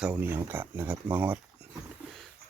เสาร์นี้เอากะนะครับมาฮอด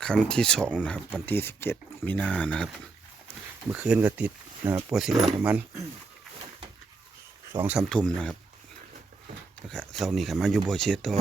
คันที่สองนะครับ วันที่สิบเจ็ดมีนานะครับ เมื่อคืนก็ติดนะครับปวดสิบประมาณสองสามทุ่มนะครับแล้วก็เสานี้ก็มาอยู่บ่อเชตต่อ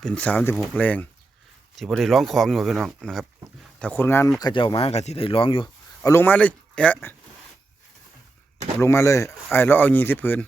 เป็นสามสิบหกแรงที่พอได้ร้องของอยู่พี่น้องนะครับถ้าคนงานเขาเจ้ามาก็ที่ได้ร้องอยู่ เอาลงมาเลยแอะเอาลงมาเลยไอ้เราเอายีที่พื้น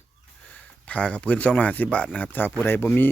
พากับพื้นสองร้อยห้าสิบบาทนะครับ ถ้าผู้ใดบ่มี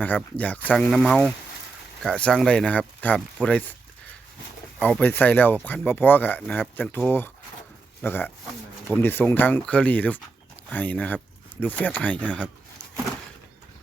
นะครับ อยากสั่งน้ำเฮากะสั่งได้นะครับถ้าผู้ใดเอาไปใส่แล้วขันบ่พอกะนะครับจังโทรแล้วก็ผมติส่งทั้งเคอรี่หรือให้นะครับหรือแฟกให้นะครับ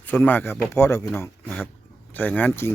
ส่วนมากกับบ่พอดอกพี่น้องนะครับใส่งานจริง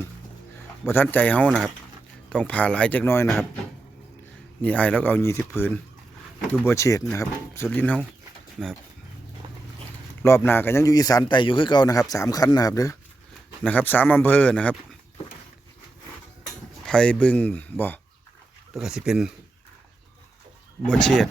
บ่ทันใจเฮานะครับ ต้องผ่าหลายจักหน้อยนะครับ นี่ไอแล้วเอายี่สิบผืนอยู่บัวเฉดนะครับ สุดลิ้นเฮานะครับรอบหน้าก็ยังอยู่อีสานใต้อยู่คือเก่านะครับสามคันนะครับเด้อ นะครับสามอำเภอนะครับไผ่บึงบ่แล้วก็สิเป็นบัวเชียด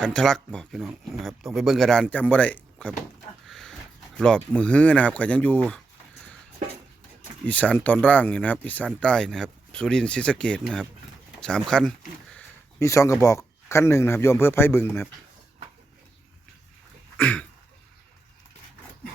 กันทะลักบ่พี่น้องนะครับต้องไปเบิ่งกระดานจำบ่ได้ครับรอบมือฮื้อนะครับก็ยังอยู่อีสานตอนล่างอยู่นะครับ อีสานใต้นะครับ สุรินทร์ศรีสะเกดนะครับสามคันมีสองกระบอกคันหนึ่งนะครับโยมเพื่อไผ่บึงนะครับ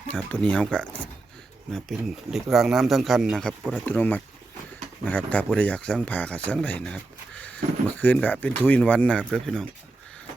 นะครับตัวนี้เขาก็ นะเป็นเหล็กรางน้ำทั้งคันนะครับปอัตโนมัตินะครับถ้าผู้ใดอยากสั่งผ่าก็สั่งได้นะครับเมื่อคืนก็เป็นทูอินวันนะครับเด้อพี่น้อง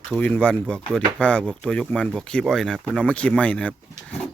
ทูอินวันบวกตัวดิผ้าบวกตัวยกมันบวกคีบอ้อยนะครับเพิ่นเอามาคีบไม้นะครับ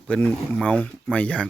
เพิ่นเมาไม้ยาง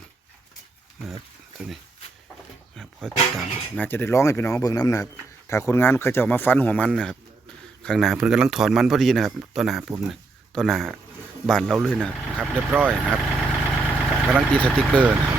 นะครับตัวนี้นะครับคอยติดตามน่าจะได้ร้องให้พี่น้องเบิ่งน้ำนะครับถ้าคนงานเขาจะมาฟันหัวมันนะครับข้างหน้าเพิ่อนกำลังถอนมันพอดีนะครับต้นหน้าผมเนี่ยต้นหน้าบานเราเลยนะครับเรียบร้อยนะครับกำลังตีสติกเกอร์นะครับ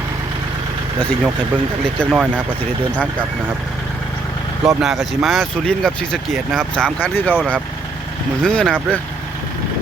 แล้วสิยกให้เบิ้งจักเล็กจักน้อยนะครับก็สิได้เดินทางกลับนะครับ รอบหน้าก็สิมาสุรินทร์กับศรีสะเกดนะครับสามคันคือเก่านะครับมือฮื้อนะครับเด้อ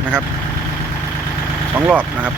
นะครับสองรอบนะครับ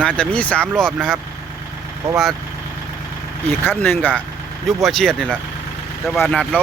น่าจะมีสามรอบนะครับ เพราะว่าอีกคันหนึ่งกะยุบวัวเชียดนี่แหละแต่ว่านัดเรา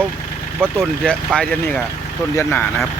บ่ต้นปลายเดือนนี้กะต้นเดือนหน้านะครับ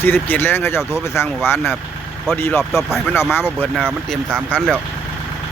สี่สิบเจ็ดแรงเขาจะเจ้าโทรไปสั่งเมื่อวานนะครับพอดีรอบต่อไปมันออกมาบ่เบิดนะครับมันเตรียมสามคันแล้ว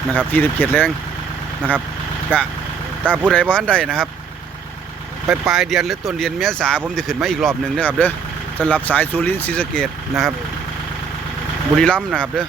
นะครับที่สิบเจ็ดแรง นะครับกะถ้าผู้ใดบ่ทันได้นะครับ ไปปลายเดือนหรือต้นเดือนเมษาผมจะขึ้นมาอีกรอบหนึ่งนะครับเด้อสำหรับสายสุรินทร์ศรีสะเกดนะครับ บุรีรัมย์นะครับเด้อ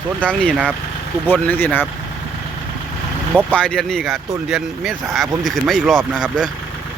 โซนทางนี้นะครับอุบลนึงทีนะครับบ่ปลายเดือนนี้กะต้นเดือนเมษาผมจะขึ้นมาอีกรอบนะครับเด้อ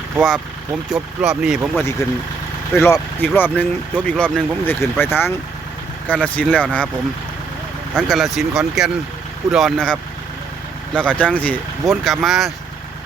เพราะว่าผมจบรอบนี้ผมก็สิขึ้นไปรอบอีกรอบหนึ่งจบอีกรอบหนึ่งผมจะขึ้นไปทางกาลสินแล้วนะครับ ผมทั้งกาลสินขอนแก่นอุดรนะครับ แล้วก็จังสิวนกลับมา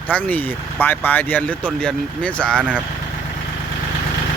ทั้งนี้ปลายปลายเดือนหรือต้นเดือนเมษานะครับ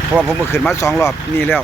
เพราะว่าผมก็ขึ้นมาสองรอบนี่แล้ว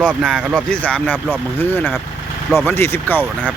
รอบนากับรอบที่สามนะครับ รอบมือฮื้อนะครับ รอบวันที่สิบเก้านะครับ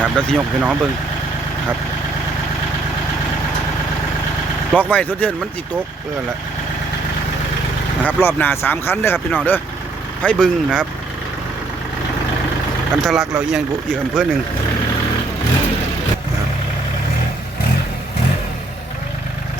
ครับดัชยกพี่น้องเบิ้งครับล็อกไว้สุดเดือนมันติดตกเออละนะครับ รอบนาสามคันเด้อครับพี่น้องเด้อไผ่บึงนะครับกันทะลักเราเอียงบุอีกอำเภอหนึ่งนะครับ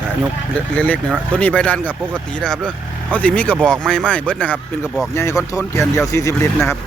อะ ยกเล็กๆนะตัวนี้ใบดันกับปกตินะครับเด้วเขาสิมีกระบอกไม้ไม้เบิดนะครับ เป็นกระบอกใหญ่คอนโทนเกียนเดียว 40 ลิตรนะครับ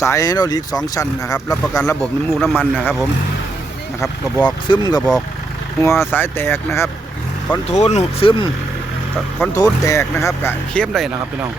สายให้เราหลีกสองชั้นนะครับ รับประกันระบบน้ำมูกน้ำมันนะครับ ผม นะครับ กระบอกซึมกระบอกหัวสายแตกนะครับ คอนโทนซึม คอนโทรลแตกนะครับกะเข้มได้นะครับพี่น้อง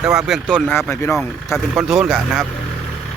แต่ว่าเบื้องต้นนะครับพี่น้อง ถ้าเป็นคอนโทรลกะนะครับ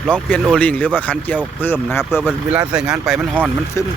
ลองเปลี่ยนโอลิงหรือว่าขันเกลียวเพิ่มนะครับ เพื่อเวลาใส่งานไปมันห่อน มันซึม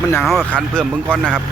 มันหนังเขาก็ขันเพิ่มเบื้องก่อนนะครับ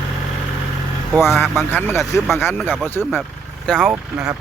เพราะว่าบางคันมันก็ซึมบางคันมันก็พอซึมนะครับแต่เขานะครับ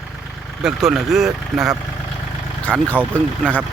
เบื้องต้นก็คือนะครับ ขันเขาเพิ่งนะครับ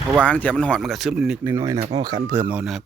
เพราะว่าหางเสียมันห่อนมันก็ซึมนิดน้อยๆนะครับเพราะว่าขันเพิ่มเอานะครับ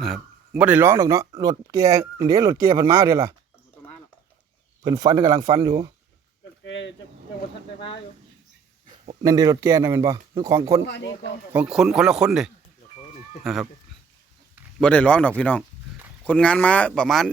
นะครับไม่ได้ร้องหรอกเนาะรถเกียร์เดี๋ยวรถเกียร์เพันมาเดี๋ยวล่ะเพิ่นฟันกำลังฟันอยู่ก็แกยังยังบ่ทันได้มาอยู่นั่นเดรถแกนั่นเป็นบ่คือของคนของคนคนละคนเด้นะครับบ่ได้ร้องดอกพี่น้อง คนงานมาประมาณ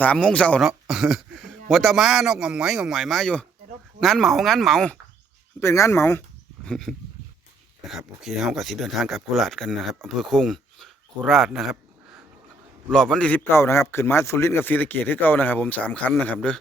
สามโมงเช้าเนาะหัวตามาเนาะงอมหงอยงอมหงอยมาอยู่ งานเหมางานเหมาเป็นงานเหมานะครับโอเคเฮาก็สิเดินทางกลับโคราชกันนะครับอำเภอคงโคราชนะครับรอบวันที่สิบเก้านะครับขึ้นมาสุรินทร์กับศรีสะเกษที่เก้านะครับ ผมสามคันนะครับเด้อ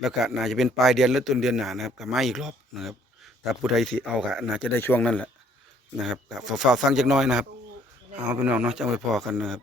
แล้วก็น่าจะเป็นปลายเดือนหรือต้นเดือนหน้านะครับกลับมาอีกรอบนะครับถ้าผู้ใดสิเอาก็น่าจะได้ช่วงนั้นแหละนะครับก็ฝ้าวๆสั่งจักหน้อยนะครับ เอาพี่น้องเนาะจังไปพอกันนะครับ